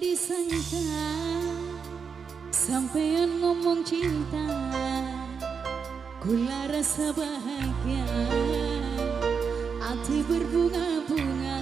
disangka Sampean ngomong cinta Kula rasa bahagia Hati berbunga-bunga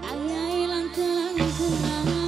Ayah langkah-langkah.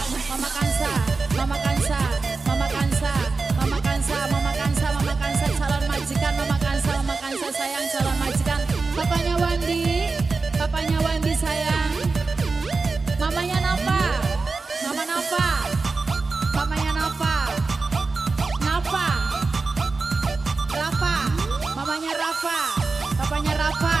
Rafa.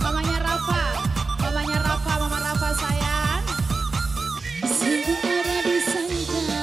Mamanya Rafa. Mamanya Rafa Mama Rafa sayang. Sungguh disangka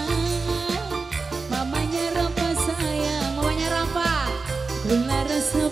Mamanya Rafa sayang. Mamanya Rafa. Gula rasa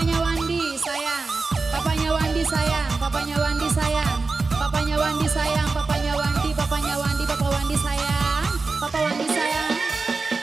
papanya Wandi sayang, papanya Wandi sayang, papanya Wandi sayang, papanya Wandi sayang, papanya Wandi, papanya Wandi, papa Wandi sayang, papa Wandi sayang,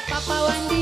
papa Wandi.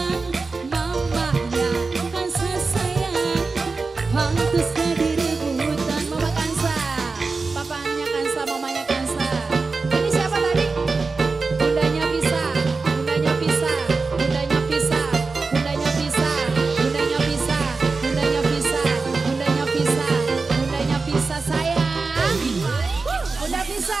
Kansa,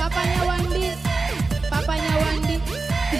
papanya Wandi, papanya Wandi.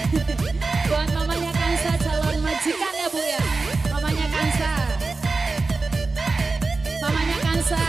Buat mamanya Kansa calon majikan ya Bu ya. Mamanya Kansa. Mamanya Kansa